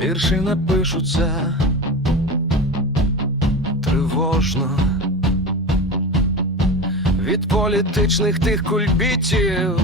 вірші напишуться тривожно від політичних тих кульбітів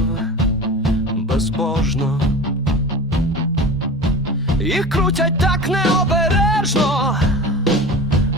безбожно, їх крутять так необережно,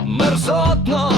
мерзотно.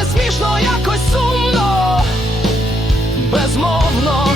не смішно, якось сумно, безмовно.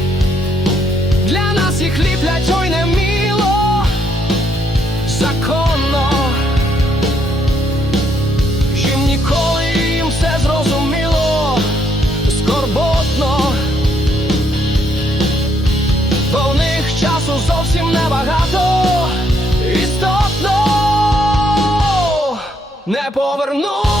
не поверну.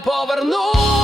поверну.